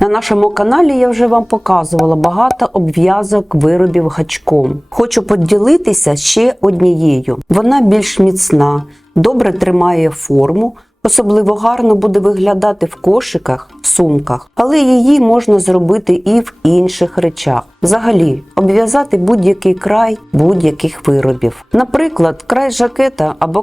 На нашому каналі я вже вам показувала багато обв'язок виробів гачком. Хочу поділитися ще однією. Вона більш міцна, добре тримає форму, особливо гарно буде виглядати в кошиках, сумках, але її можна зробити і в інших речах. Взагалі, обв'язати будь-який край будь-яких виробів. Наприклад, край жакета або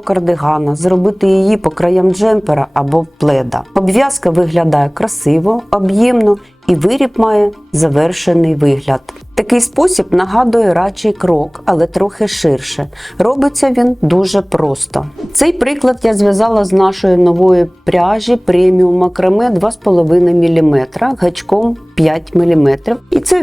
кардигана, зробити її по краям джемпера або пледа. Обв'язка виглядає красиво, об'ємно і виріб має завершений вигляд. Такий спосіб нагадує радший крок, але трохи ширше. Робиться він дуже просто. Цей приклад я зв'язала з нашої нової пряжі преміум макраме 2,5 мм гачком 5 мм. І це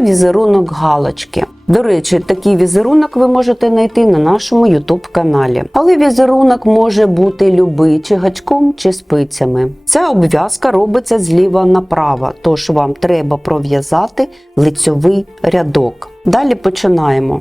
візерунок галочки. До речі, такий візерунок ви можете знайти на нашому YouTube каналі. Але візерунок може бути любий, чи гачком, чи спицями. Ця обв'язка робиться зліва направо, тож вам треба пров'язати лицьовий рядок. Далі починаємо.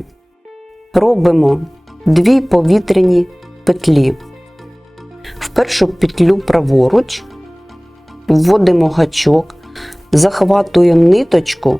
Робимо дві повітряні петлі. В першу петлю праворуч вводимо гачок, захватуємо ниточку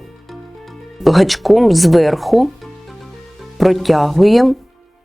гачком зверху, протягуємо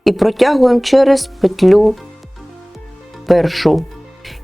і протягуємо через петлю першу.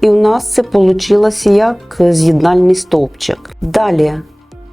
І у нас це вийшло як з'єднальний стовпчик. Далі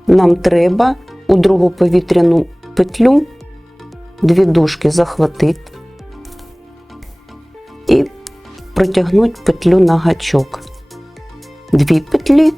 нам треба у другу повітряну петлю дві дужки захватити і протягнути петлю на гачок. Дві петлі,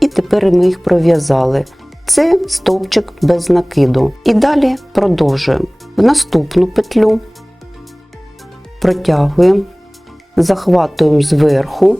і тепер ми їх пров'язали. Це стовпчик без накиду. І далі продовжуємо. В наступну петлю протягуємо, захватуємо зверху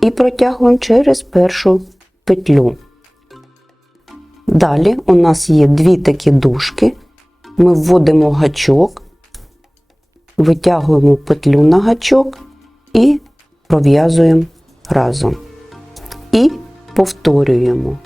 і протягуємо через першу петлю. Далі у нас є дві такі дужки. Ми вводимо гачок, витягуємо петлю на гачок і пров'язуємо разом. І повторюємо.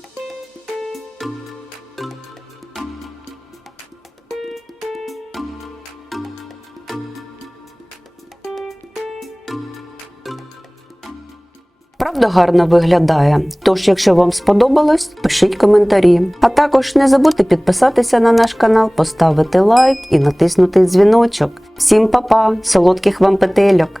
Правда гарно виглядає. Тож, якщо вам сподобалось, пишіть коментарі. А також не забудьте підписатися на наш канал, поставити лайк і натиснути дзвіночок. Всім па-па, солодких вам петельок!